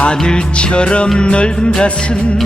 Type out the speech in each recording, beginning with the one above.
하늘처럼 넓은 가슴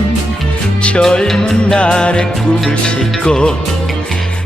젊은 날의 꿈을 싣고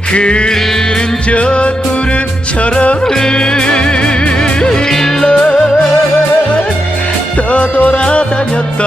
흐르는 저 구름처럼 흘러 떠돌아다녔다.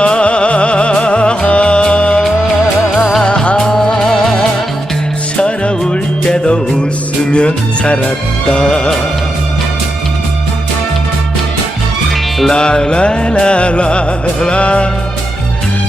살아올 때도 웃으며 살았다 라라라라라.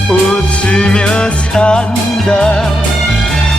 웃으며 산다.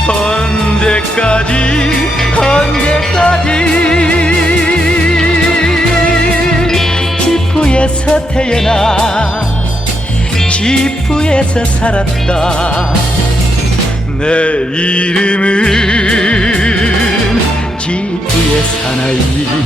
언제까지 언제까지? 지푸에서 태어나 지푸에서 살았다. 내 이름은 지푸의 사나이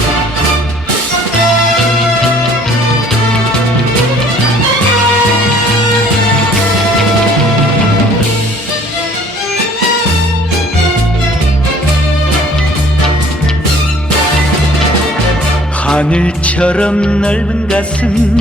하늘처럼 넓은 가슴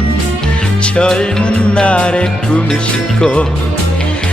젊은 날의 꿈을 싣고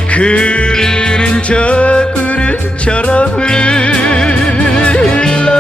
흐르는 저 구름처럼 흘러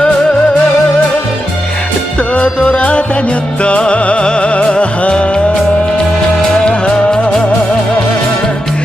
떠돌아다녔다.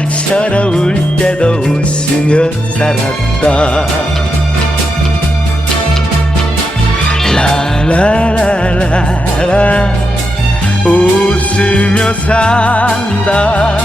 살아올 때도 웃으며 살았다. 라라 살아 웃으며 산다.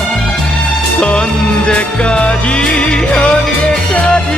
언제까지 언제까지?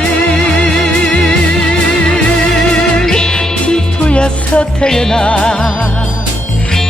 지푸에서 태어나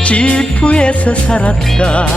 지푸에서 살았다.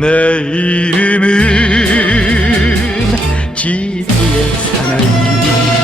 내 이름은 지푸의 사나이.